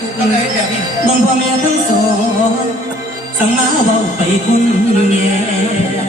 ถูกแล้แบบนี้บางพ่อแม่ทั้งสองสั่งมาเบาไปคุณแม่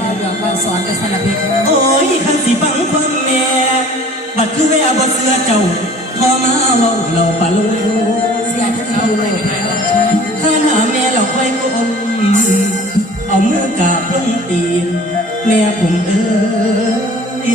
มเรื่องมาสอนจะสนับเพโอ้ยขันสิฟังความแม่บัดคือแววบ่เสือเจ้าพอมาเบาเราปะลูเสียทั้งเราเลยไม่ได้หรอกใช่ถ้าหาแม่เราค่อยก้มเอามือกราบลงตีนแม่ผมเอ้ย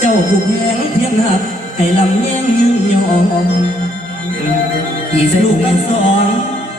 เจ้าผู้แพงเพียงหักให้ลำแย่งยืนยอม อีสลูกทั้งสอง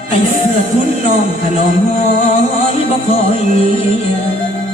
ให้เสื้อทุนน้องขนมหอยบ่คอยเงีย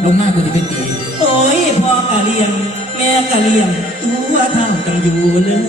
ลงหน้ากูจะเป็นดีโอ้ยพ่อกะเลียง แม่กะเลียง ตัวเท่ากันอยู่เลย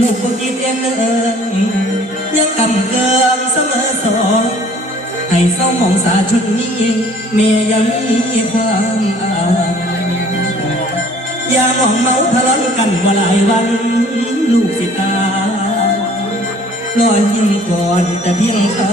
ลูกบ่คิดเองเลยยังกำเกิมเสมอสองให้เศร้าหมองสาชุดนี้แม่ยังมีความอายอย่ามองเมาทะเลาะกันว่าหลายวันลูก รอยยิ้มก่อนแต่เพียงเขา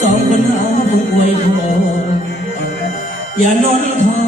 สองคนเขาคงอวยพรอย่านอนท้อ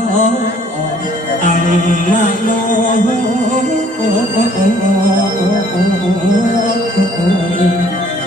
อังมาโน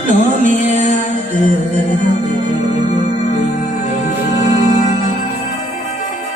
น้อเมียเอ่ย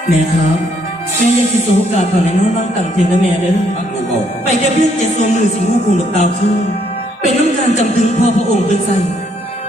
แม่ครับแม่ยังคิดสูโอกาสตอนไหนน้องน้องต่ำเทียนนะแม่เด้อมันกูบอกไปแก้เพียงเจ็ดสวงมือสิงหูคุงดอกดาวคือ เป็นน้ำการจำถึงพ่อพระองค์เป็นใส่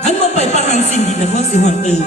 ท่านว่าไปประหารสิ่งดีนะพ่อสิหอนตื่น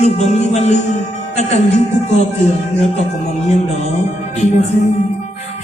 ลูกบ่มีวันลืมกตันยุผู้กอเกลือเงือกอกกระหม่อมเยี่ยมดอกดีนะเจ้า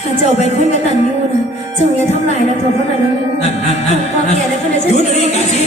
ถ้าเจ้าเป็นคนกตัญญูนะเจ้าอย่าทำลายนะเธอคนนั้นนะลูกนั่นนั่นนั่นความเกลียดในคนนั้นฉันหยุดเลยกาสิ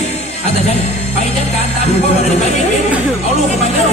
อาแต่ฉันไปจัดการตามที่พ่อมาเลยไปเองเอาลูกไปแล้ว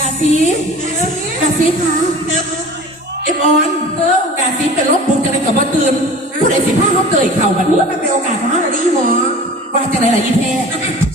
กาซีกาซีคะเอ็มออนเออกาซีเป็นลบปุงจะได้กับว่าตื่นผู้ใดสิผ้าเขาเกยเข่าแบบนี้มันเป็นโอกาสของเราดีหมอว่าจะไหนล่ะอีเท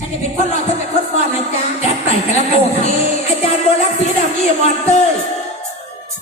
ฉันจะเป็นคนรอฉันเป็นคนฟอนนะจ๊ะจัดไปกันแล้วกันโอเคอาจารย์โบลักสีดำยี่มอนเตอร์